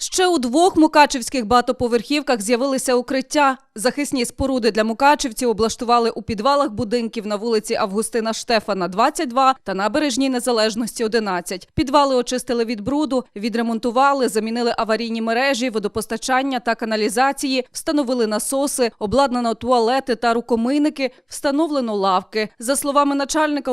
Ще у двох мукачівських багатоповерхівках з'явилися укриття. Захисні споруди для мукачівців облаштували у підвалах будинків на вулиці Августина Штефана, 22 та набережній Незалежності, 11. Підвали очистили від бруду, відремонтували, замінили аварійні мережі, водопостачання та каналізації, встановили насоси, обладнано туалети та рукомийники, встановлено лавки. За словами начальника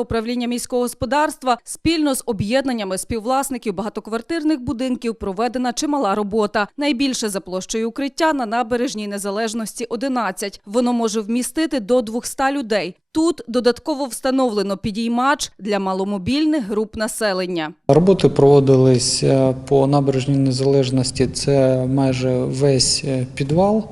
управління міського господарства, спільно з об'єднаннями співвласників багатоквартирних будинків проведена чимала робота. Найбільше за площею укриття на набережній Незалежності 11. Воно може вмістити до 200 людей. Тут додатково встановлено підіймач для маломобільних груп населення. Роботи проводились по набережній незалежності. Це майже весь е, підвал,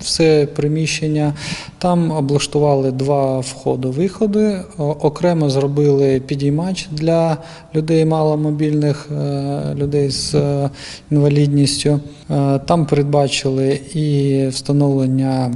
все приміщення. Там облаштували два входи-виходи. Окремо зробили підіймач для людей маломобільних, е, людей з е, інвалідністю. Е, Там передбачили і встановлення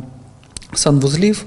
санвузлів.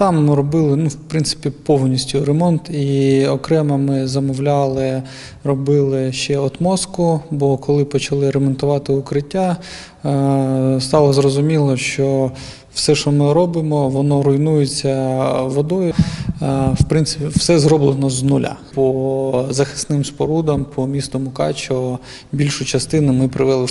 Там ми робили ну, в принципі повністю ремонт, і окремо ми замовляли, робили ще от мозку, бо коли почали ремонтувати укриття, е, стало зрозуміло, що все, що ми робимо, воно руйнується водою. Е, В принципі, все зроблено з нуля. По захисним спорудам, по місту Мукачево, більшу частину ми привели в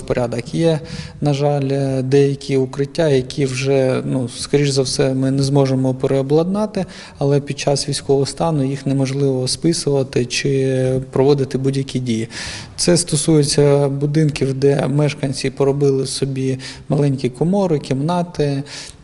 порядок. Є, на жаль, деякі укриття, які вже, ну, скоріш за все, ми не зможемо переобладнати, але під час військового стану їх неможливо списувати чи проводити будь-які дії. Це стосується будинків, де мешканці поробили собі маленькі комори, кімнати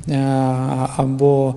е, або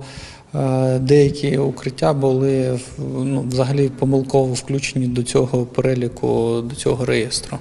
Е, Деякі укриття були ну, взагалі помилково включені до цього переліку, до цього реєстру.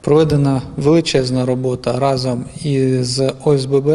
Проведена величезна робота разом із ОСББ,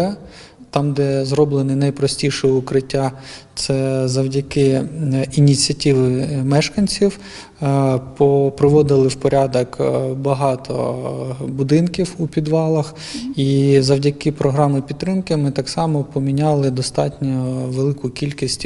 там, де зроблені найпростіше укриття, це завдяки е, ініціативи е, мешканців. Е, Попроводили в порядок е, багато будинків у підвалах, і завдяки програмі підтримки ми так само поміняли достатньо велику кількість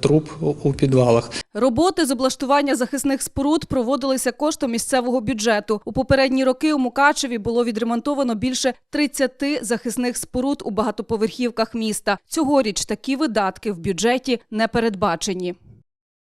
труб у- підвалах. Роботи з облаштування захисних споруд проводилися коштом місцевого бюджету. У попередні роки у Мукачеві було відремонтовано більше 30 захисних споруд у багатоповерхівках міста. Цьогоріч такі видатки в бюджеті не передбачені.